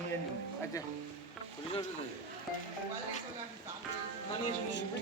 আচ্ছা পুলিশ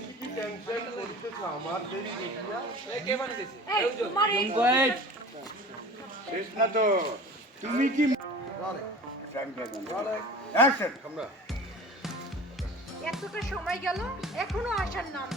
কি টেনশন করতেছো আমার দেরি দেখিয়া কে বানিয়েছে এই তোমার এই শেষ না তো তুমি কি এতটা সময় গেল এখনও আসার নাম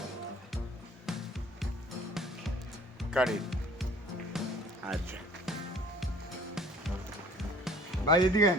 কারি। আচ্ছা। ভাই এদিকে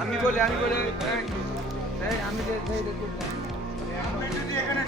আমি বলি আমি বলি আমি যদি এখানে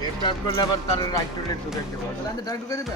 লেফট করলে আবার তার রাইট টু লেফট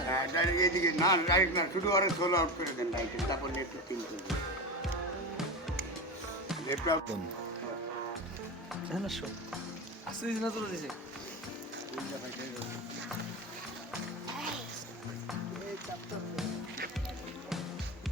হ্যাঁ ডাইরেক্ট এইদিকে না ডাইরেক্ট না শুধু আরে সোলো আউট করে দেন রাইটে তারপর লেফট তিন করে দেন। লেফট আউট আসছিস না চলে দিছে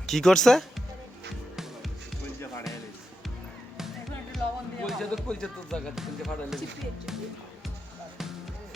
কি করছে?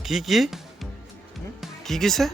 কি কি? কি কিছে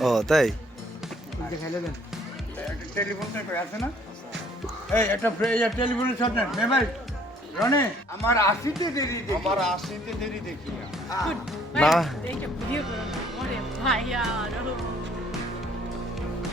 ও তাই? আমার আসিতে দেরি আমার আসিতে দেরি দেখি না।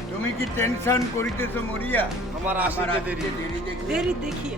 তুমি কি টেনশন করিতেছো মরিয়া? আমার আসিতে দেরি। দেরি দেখি। দেরি দেখিয়ে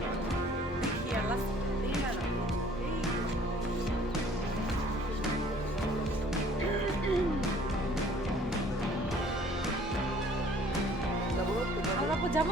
যাব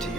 ঠিক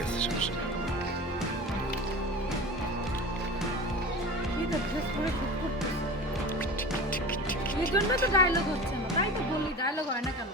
এই জন্য তো ডায়লগ হচ্ছে না, তাই তো বলি ডায়লগ হয় না কেন?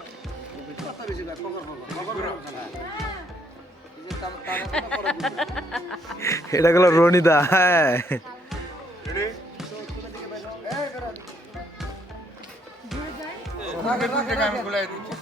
আমি বলে দিচ্ছি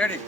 রেডি?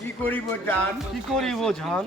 কি করিব জান? কি করিব জান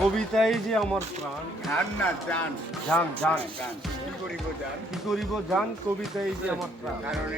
কবিতাই যে আমার প্রাণ। জান না জান। জান জান। জান কি করিব জান? কি করিব জান? কবিতাই যে আমার প্রাণ। কারণ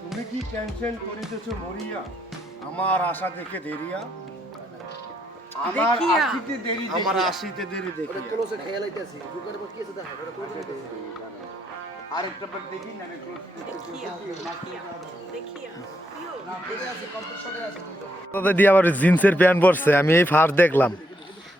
তুমি কি টেনশন করিতেছ মরিয়া? আমার আশা দেখে দেরিয়া আমার দেরি আরেকটা বার দেখি না আমি দিয়ে আবার জিন্সের প্যান্ট পরছে আমি এই ফার্স্ট দেখলাম।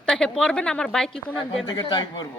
তাই পড়বেন আমার বাইক কি কোনো এখান থেকে তাই করব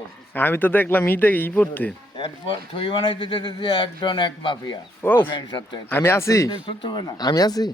আমি তো দেখলাম ইতে ই পড়তে এরপর থই বানাইতে যেতে একজন এক মাফিয়া। ও আমি আছি। সত্য হবে না আমি আছি।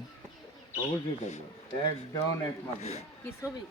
অবশ্যই থাকবে একজন এক মাফিয়া কি ছবি?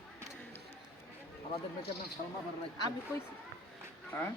আমি কইছি। হ্যাঁ?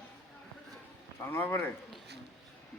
সালমা করে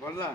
বললাম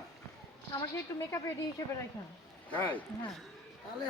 আমাকে একটু মেকআপ রেডি হিসেবে রাখেন তাই? হ্যাঁ। তাহলে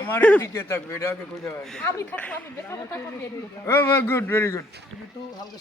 আমার দিকে থাকবে এটাকে খুঁজে পাবে আমি থাকব আমি মেকআপও থাকব রেডি ও গুড ভেরি গুড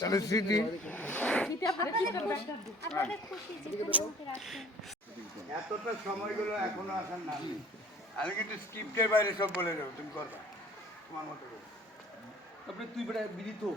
তাহলে স্মৃতি দিতে আপনারা কি করবেন এতটা সময়গুলো এখনও আসার নাম নেই। আমি কিন্তু স্ক্রিপ্টের বাইরে সব বলে দেবো তুমি করবা। তোমার মতো করে। তারপরে তুই বেটা বিদিত তো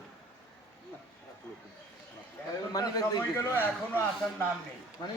এখনও আসার নাম নেই। মানে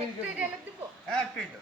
হ্যাঁ একটাই তো